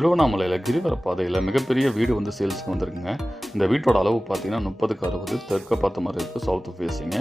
திருவண்ணாமலையில் கிரிவர பாதையில் மிகப்பெரிய வீடு வந்து சேல்ஸுக்கு வந்திருக்குங்க. இந்த வீட்டோட அளவு பார்த்தீங்கன்னா முப்பதுக்கு அறுபது தெற்க பார்த்த மாதிரி இருக்குது சவுத் ஃபேஸிங்கு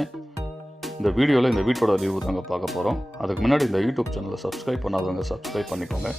இந்த வீடியோவில் இந்த வீட்டோட ரிவ்யூ தாங்க பார்க்க போகிறோம் அதுக்கு முன்னாடி இந்த யூடியூப் சேனலை சப்ஸ்கிரைப் பண்ணாதவங்க சப்ஸ்கிரைப் பண்ணிக்கோங்க.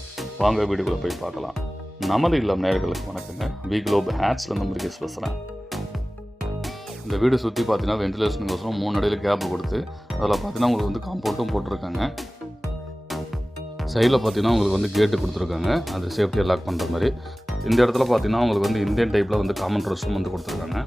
வாங்க வீடுக்குள்ளே போய் பார்க்கலாம். நமது இல்லம் நேர்களுக்கு வணக்கங்க. வி குளோப் ஹேட்ஸ்லேருந்து முருகேஷ் பேசுகிறேன் இந்த வீடு சுற்றி பார்த்தீங்கன்னா வென்டிலேஷனுக்கோசரம் மூணு அடையில் கேப் கொடுத்து அதில் பார்த்தீங்கன்னா உங்களுக்கு வந்து காம்பவுண்டும் போட்டிருக்காங்க. சைடில் பார்த்தீங்கன்னா உங்களுக்கு வந்து கேட்டு கொடுத்துருக்காங்க. அது சேஃப்டியாக லாக் பண்ணுற மாதிரி. இந்த இடத்துல பார்த்தீங்கன்னா உங்களுக்கு வந்து இந்தியன் டைப்பில் வந்து காமன் ரெஸ்ட்ரூம் வந்து கொடுத்துருக்காங்க.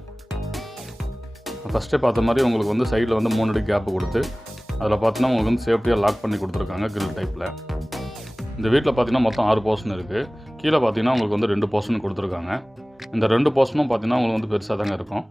ஃபஸ்ட்டே பார்த்த மாதிரி உங்களுக்கு வந்து சைடில் வந்து மூணு அடி கேப்பு கொடுத்து அதில் பார்த்தீங்கன்னா உங்களுக்கு வந்து சேஃப்டியாக லாக் பண்ணி கொடுத்துருக்காங்க கிரில் டைப்பில் இந்த வீட்டில் பார்த்தீங்கன்னா மொத்தம் ஆறு போர்ஷன் இருக்குது கீழே பார்த்தீங்கன்னா உங்களுக்கு வந்து ரெண்டு போர்ஷன் கொடுத்துருக்காங்க. இந்த ரெண்டு போர்ஷனும் பார்த்தீங்கன்னா உங்களுக்கு வந்து பெருசாக தாங்க இருக்கும்.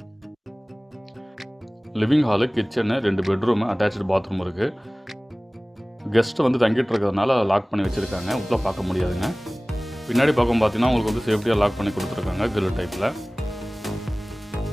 லிவிங் ஹாலு கிச்சனு ரெண்டு பெட்ரூமு அட்டாச்சு பாத்ரூம் இருக்குது கெஸ்ட்டு வந்து தங்கிட்டு இருக்கிறதுனால லாக் பண்ணி வச்சுருக்காங்க. உள்ளே பார்க்க முடியாதுங்க. பின்னாடி பக்கம் பார்த்தீங்கன்னா உங்களுக்கு வந்து சேஃப்டியாக லாக் பண்ணி கொடுத்துருக்காங்க கிரில் டைப்பில்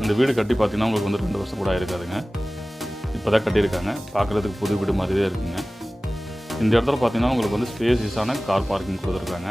இந்த வீடு கட்டி பார்த்தீங்கன்னா உங்களுக்கு வந்து ரெண்டு வருஷம் கூட ஆயிருக்காதுங்க. இப்போ தான் கட்டியிருக்காங்க. பார்க்குறதுக்கு புது வீடு மாதிரியே இருக்குங்க. இந்த இடத்துல பார்த்தீங்கன்னா உங்களுக்கு வந்து ஸ்பேசியஸான கார் பார்க்கிங் கொடுத்துருக்காங்க.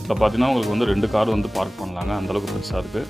இதில் பார்த்தீங்கன்னா உங்களுக்கு வந்து ரெண்டு கார் வந்து பார்க் பண்ணலாங்க. அந்தளவுக்கு பெருசாக இருக்குது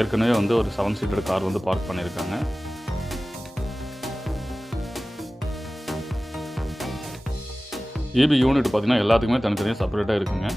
ஏற்கனவே வந்து ஒரு செவன் சீட்டர் கார் வந்து பார்க் பண்ணியிருக்காங்க. இபி யூனிட் பார்த்தீங்கன்னா எல்லாத்துக்குமே தனித்தனியாக செப்பரேட்டாக இருக்குங்க.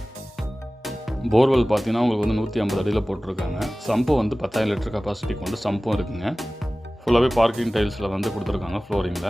போர்வெல் பார்த்தீங்கன்னா உங்களுக்கு வந்து நூற்றி ஐம்பது அடியில் போட்டிருக்காங்க. சம்பு வந்து பத்தாயிரம் லிட்டர் கெப்பாசிட்டி கொண்டு சம்பும் இருக்குங்க. ஃபுல்லாகவே பார்க்கிங் டைல்ஸில் வந்து கொடுத்துருக்காங்க ஃப்ளோரிங்கில்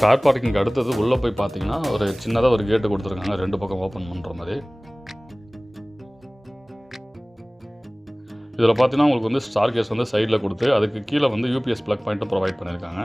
கார் பார்க்கிங் அடுத்தது உள்ளே போய் பார்த்தீங்கன்னா ஒரு சின்னதாக ஒரு கேட்டு கொடுத்துருக்காங்க. ரெண்டு பக்கம் ஓப்பன் பண்ணுற மாதிரி. இதில் பார்த்தீங்கன்னா உங்களுக்கு வந்து ஸ்டார் கேஸ் வந்து சைடில் கொடுத்து அதுக்கு கீழே வந்து யூபிஎஸ் ப்ளக் பாயிண்ட்டும் ப்ரொவைட் பண்ணியிருக்காங்க.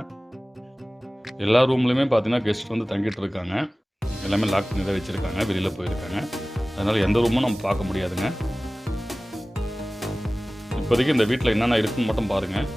எல்லா ரூம்லையுமே பார்த்தீங்கன்னா கெஸ்ட் வந்து தங்கிட்டு இருக்காங்க. எல்லாமே லாக் பண்ணி தான் வச்சுருக்காங்க. வெளியில் போயிருக்காங்க. அதனால் எந்த ரூமும் நம்ம பார்க்க முடியாதுங்க. இப்போதைக்கு இந்த வீட்டில் என்னென்ன இருக்குன்னு மட்டும் பாருங்கள்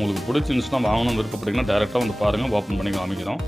உங்களுக்கு பிடிச்சிருந்துச்சுன்னா வாங்கணும்னு விருப்பப்பட்டீங்கன்னா டேரெக்டாக வந்து பாருங்கள் ஓப்பன் பண்ணி காமிக்கிறோம்.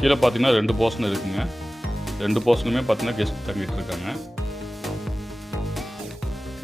கீழே பார்த்தீங்கன்னா ரெண்டு போர்ஷன் இருக்குங்க. ரெண்டு போர்ஷனுமே பார்த்தீங்கன்னா கெஸ்ட் தங்கிட்டு இருக்காங்க.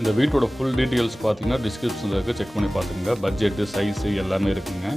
இந்த வீட்டோட ஃபுல் டீட்டெயில்ஸ் பார்த்தீங்கன்னா டிஸ்கிரிப்ஷனில் இருக்குது செக் பண்ணி பார்த்துங்க பட்ஜெட்டு சைஸு எல்லாமே இருக்குங்க.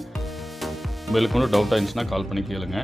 உங்களுக்கு ஒன்றும் டவுட்டாக இருந்துச்சுன்னா கால் பண்ணி கேளுங்க.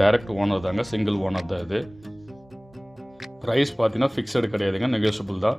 டைரக்ட் ஓனர் தாங்க. சிங்கிள் ஓனர் தான் இது. ப்ரைஸ் பார்த்தீங்கன்னா ஃபிக்ஸடு கிடையாதுங்க. நெகோஷியபிள் தான்.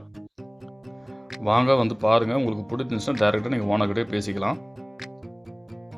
வாங்க வந்து பாருங்கள் உங்களுக்கு பிடிச்சிருந்துச்சுன்னா டேரெக்டாக நீங்கள் ஓனர்கிட்டே பேசிக்கலாம்.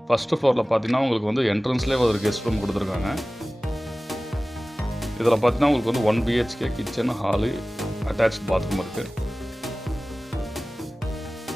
ஃபஸ்ட்டு ஃப்ளோரில் பார்த்தீங்கன்னா உங்களுக்கு வந்து என்ட்ரன்ஸ்லேயே ஒரு கெஸ்ட் ரூம் கொடுத்துருக்காங்க. இதில் பார்த்தீங்கன்னா உங்களுக்கு வந்து one BHK kitchen hall attach bathroom இருக்குது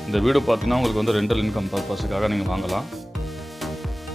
இந்த வீடு பார்த்தீங்கன்னா உங்களுக்கு வந்து ரெண்டல் இன்கம் பர்பஸுக்காக நீங்கள் வாங்கலாம்.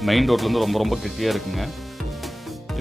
மெயின் ரோட்லேருந்து ரொம்ப ரொம்ப கிட்டியாக இருக்குங்க.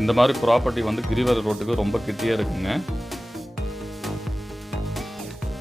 இந்த மாதிரி ப்ராப்பர்ட்டி வந்து கிரிவர ரோட்டுக்கு ரொம்ப கிட்டியாக இருக்குங்க.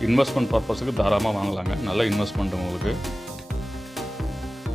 இன்வெஸ்ட்மெண்ட் பர்பஸுக்கு தாராளமாக வாங்கலாங்க. நல்ல இன்வெஸ்ட்மெண்ட் உங்களுக்கு.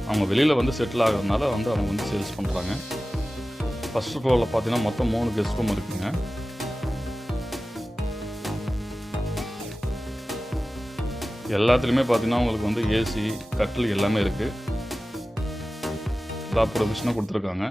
அவங்க வெளியில் வந்து செட்டில் ஆகிறதுனால வந்து அவங்க வந்து சேல்ஸ் பண்ணுறாங்க ஃபஸ்ட் ஃப்ளோரில் பார்த்தீங்கன்னா மொத்தம் மூணு கெஸ்ட் ரூம் இருக்குங்க. எல்லாத்துலேயுமே பார்த்தீங்கன்னா உங்களுக்கு வந்து ஏசி கட்டில் எல்லாமே இருக்குது எல்லா ப்ரொவிஷனும் கொடுத்துருக்காங்க.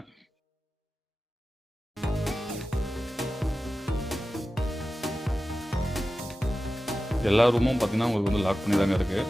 எல்லா ரூமும் பார்த்தீங்கன்னா உங்களுக்கு வந்து லாக் பண்ணி தாங்க இருக்குது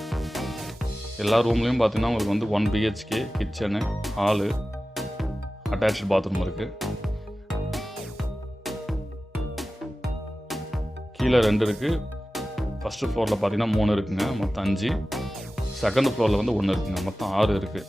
எல்லா ரூம்லேயும் பார்த்தீங்கன்னா உங்களுக்கு வந்து one BHK kitchen hall attach bathroom இருக்குது கீழே ரெண்டு இருக்குது ஃபஸ்ட்டு ஃப்ளோரில் பார்த்திங்கன்னா மூணு இருக்குங்க மொத்தம் அஞ்சு. செகண்ட் ஃப்ளோரில் வந்து ஒன்று இருக்குங்க மொத்தம் ஆறு இருக்குது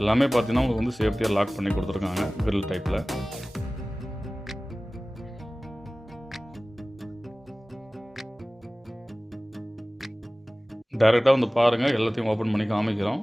எல்லாமே பார்த்தீங்கன்னா உங்களுக்கு வந்து சேஃப்டியாக லாக் பண்ணி கொடுத்துருக்காங்க கிரில் டைப்பில் டைரெக்டாக வந்து பாருங்கள் எல்லாத்தையும் ஓப்பன் பண்ணி காமிக்கிறோம்.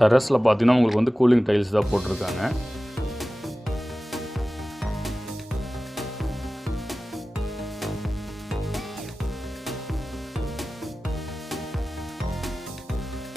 டெரஸில் பார்த்தீங்கன்னா உங்களுக்கு வந்து கூலிங் டைல்ஸ் தான் போட்டிருக்காங்க.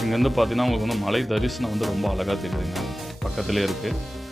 இங்கேருந்து பார்த்தீங்கன்னா உங்களுக்கு வந்து மலை தரிசனம் வந்து ரொம்ப அழகாக தெரியுதுங்க. பக்கத்துலேயே இருக்குது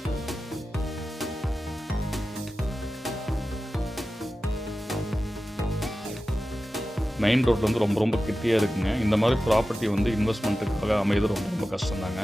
மெயின் ரோட்டில் வந்து ரொம்ப ரொம்ப கிட்டியாக இருக்குங்க. இந்த மாதிரி ப்ராப்பர்ட்டி வந்து இன்வெஸ்ட்மெண்ட்டுக்காக அமையுது ரொம்ப ரொம்ப கஷ்டம்தாங்க.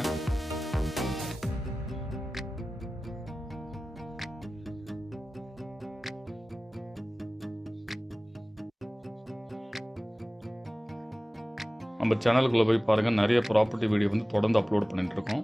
நம்ம சேனலுக்குள்ளே போய் பாருங்கள் நிறைய ப்ராப்பர்ட்டி வீடியோ வந்து தொடர்ந்து அப்லோட் பண்ணிட்டுருக்கோம்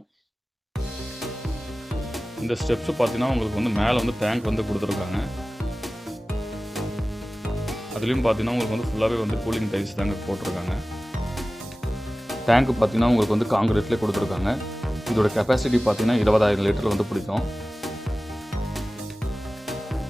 இந்த ஸ்டெப்ஸ் பார்த்தீங்கன்னா உங்களுக்கு வந்து மேலே வந்து டேங்க் வந்து கொடுத்துருக்காங்க. அதுலேயும் பார்த்தீங்கன்னா உங்களுக்கு வந்து ஃபுல்லாகவே வந்து கூலிங் டைல்ஸ் தாங்க போட்டிருக்காங்க. டேங்க் பார்த்தீங்கன்னா உங்களுக்கு வந்து காங்கிரீட்லேயே கொடுத்துருக்காங்க. இதோட கெப்பாசிட்டி பார்த்தீங்கன்னா இருபதாயிரம் லிட்டர் வந்து பிடிக்கும்.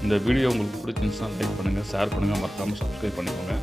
இந்த வீடியோ உங்களுக்கு பிடிச்சிருந்துச்சுன்னா லைக் பண்ணுங்கள் ஷேர் பண்ணுங்கள் மறக்காமல் சப்ஸ்கிரைப் பண்ணிக்கோங்க.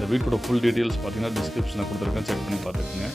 இந்த வீட்டோட ஃபுல் டீட்டெயில்ஸ் பார்த்தீங்கன்னா டிஸ்கிரிப்ஷனில் கொடுத்துருக்கேன். செக் பண்ணி பார்த்துக்குங்க.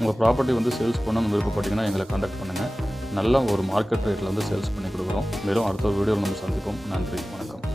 உங்கள் ப்ராப்பர்ட்டி வந்து சேல்ஸ் பண்ணணும்னு விருப்பப்பட்டீங்கன்னா எங்களை காண்டாக்ட் பண்ணுங்கள் நல்ல ஒரு மார்க்கெட் ரேட்டில் வந்து சேல்ஸ் பண்ணி கொடுக்குறோம். மேலும் அடுத்த ஒரு வீடியோவில் நம்ம சந்திப்போம். நன்றி. வணக்கம்.